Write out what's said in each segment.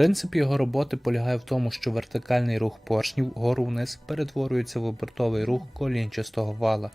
Принцип його роботи полягає в тому, що вертикальний рух поршнів вгору вниз перетворюється в обертовий рух колінчастого вала.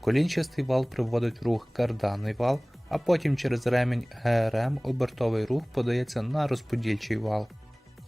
Колінчастий вал приводить в рух карданний вал, а потім через ремінь ГРМ обертовий рух подається на розподільчий вал.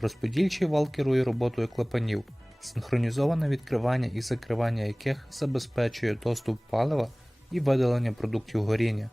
Розподільчий вал керує роботою клапанів, синхронізоване відкривання і закривання яких забезпечує доступ палива і видалення продуктів горіння.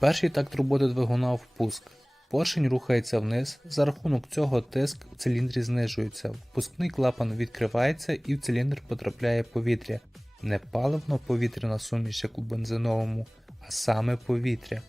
Перший такт роботи двигуна впуск. Поршень рухається вниз, за рахунок цього тиск в циліндрі знижується, впускний клапан відкривається і в циліндр потрапляє повітря. Не паливно-повітряна суміш, як у бензиновому, а саме повітря.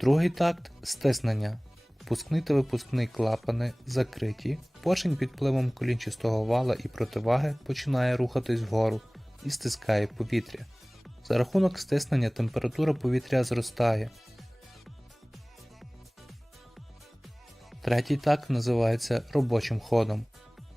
Другий такт стиснення. Впускний та випускний клапани закриті, поршень під впливом колінчастого вала і противаги починає рухатись вгору і стискає повітря. За рахунок стиснення температура повітря зростає. Третій такт називається робочим ходом.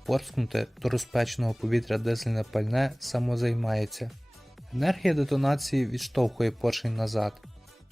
Порскнуте до розпеченого повітря дизельне пальне самозаймається. Енергія детонації відштовхує поршень назад.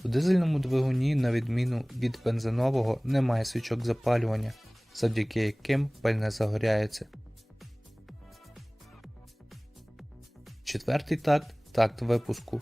У дизельному двигуні, на відміну від бензинового, немає свічок запалювання, завдяки яким пальне загоряється. Четвертий такт такт випуску.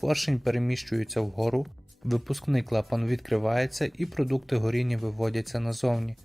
Поршень переміщується вгору, випускний клапан відкривається і продукти горіння виводяться назовні.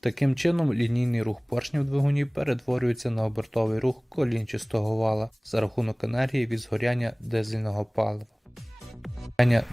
Таким чином, лінійний рух поршня в двигуні перетворюється на обертовий рух колінчастого вала за рахунок енергії від згоряння дизельного палива.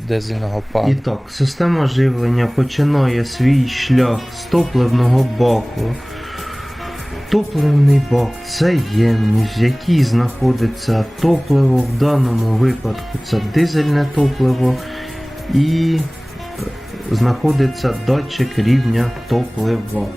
Дизельного І палива. так, система живлення починає свій шлях з топливного баку. Топливний бак це ємність, в якій знаходиться топливо, в даному випадку це дизельне топливо і е, знаходиться датчик рівня топлива.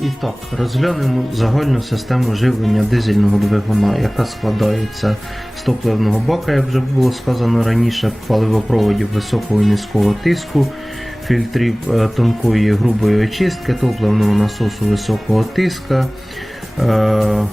І так, розглянемо загальну систему живлення дизельного двигуна, яка складається з топливного бака, як вже було сказано раніше, паливопроводів високого і низького тиску, фільтрів е, тонкої грубої очистки, топливного насосу високого тиска, е, е,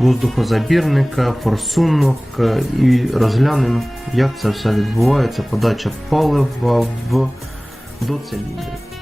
воздухозабірника, форсунок і розглянемо, як це все відбувається, подача палива в, до циліндрів.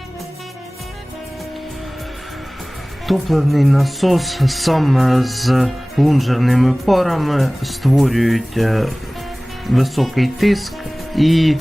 Топливний насос саме з плунжерними парами створюють е, високий тиск і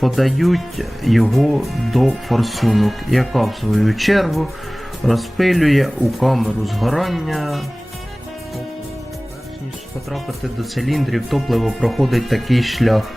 подають його до форсунок, яка в свою чергу розпилює у камеру згорання. Перш ніж потрапити до циліндрів, топливо проходить такий шлях.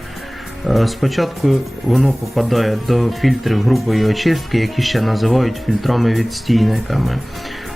Е, Спочатку воно попадає до фільтрів грубої очистки, які ще називають фільтрами-відстійниками.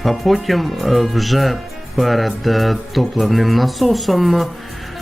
А потім е, вже перед е, топливним насосом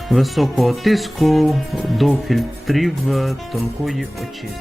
високого тиску до фільтрів е, тонкої очистки.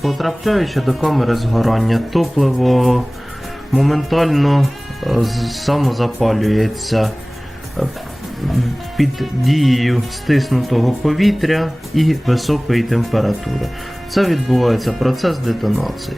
Потрапляючи до камери згорання, топливо моментально самозапалюється під дією стиснутого повітря і високої температури. Це відбувається процес детонації.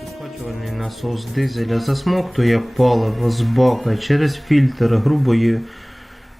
Підкачувальний насос дизеля засмоктує паливо з бака через фільтр грубої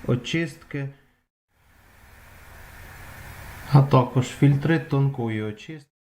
очистки, а також фільтри тонкої очистки.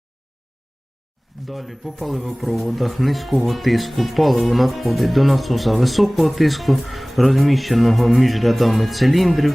Далі по паливопроводах низького тиску паливо надходить до насоса високого тиску, розміщеного між рядами циліндрів.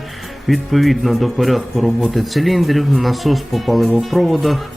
Відповідно до порядку роботи циліндрів, насос по паливопроводах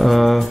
е,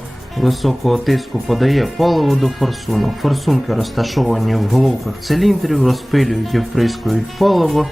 високого тиску подає паливо до форсунок. Форсунки розташовані в головках циліндрів, розпилюють і вприскують паливо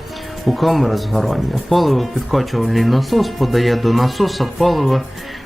у камери згорання. Паливо підкачувальний насос подає до насоса паливо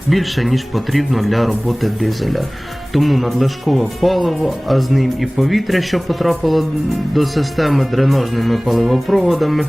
більше, ніж потрібно для роботи дизеля. Тому надлишкове паливо, а з ним і повітря, що потрапило до системи дренажними паливопроводами,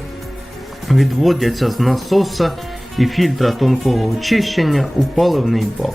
відводяться з насоса і фільтра тонкого очищення у паливний бак.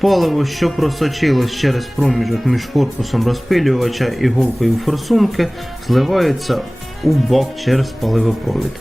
Паливо, що просочилось через проміжок між корпусом розпилювача і голкою форсунки, зливається у бак через паливопровід.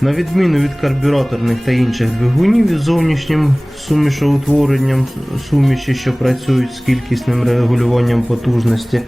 На відміну від карбюраторних та інших двигунів із зовнішнім сумішоутворенням суміші, що працюють з кількісним регулюванням потужності,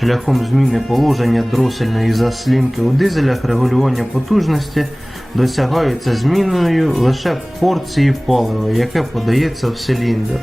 шляхом зміни положення дросельної заслінки у дизелях регулювання потужності досягається зміною лише порції палива, яке подається в циліндр.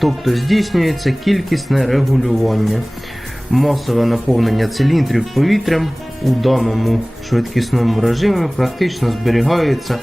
Тобто здійснюється кількісне регулювання. Масове наповнення циліндрів повітрям у даному швидкісному режимі практично зберігається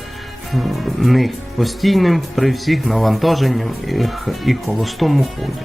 в них постійним при всіх навантаженнях і холостому ході.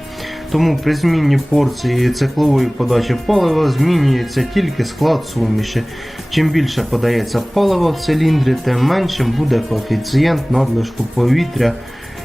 Тому при зміні порції циклової подачі палива змінюється тільки склад суміші. Чим більше подається палива в циліндрі, тим меншим буде коефіцієнт надлишку повітря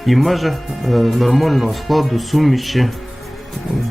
і в межах е, нормального складу суміші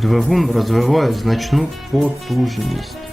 двигун розвиває значну потужність.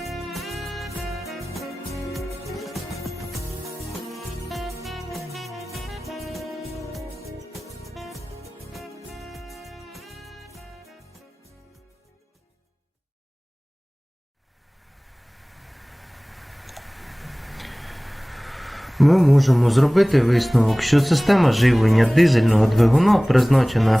Ми можемо зробити висновок, що система живлення дизельного двигуна призначена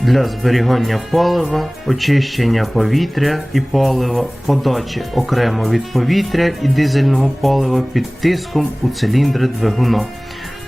для зберігання палива, очищення повітря і палива, подачі окремо від повітря і дизельного палива під тиском у циліндри двигуна,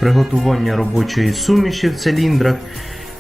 приготування робочої суміші в циліндрах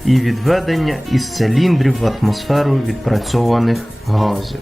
і відведення із циліндрів в атмосферу відпрацьованих газів.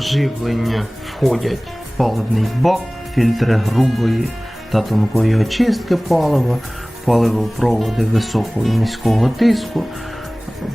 Живлення входять паливний бак, фільтри грубої та тонкої очистки палива, паливопроводи високого і низького тиску,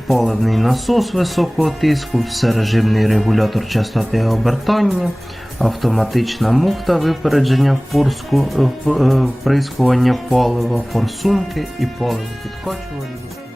паливний насос високого тиску, всережимний регулятор частоти обертання, автоматична муфта випередження е, вп- вприскування палива, форсунки і паливопідкачувальні.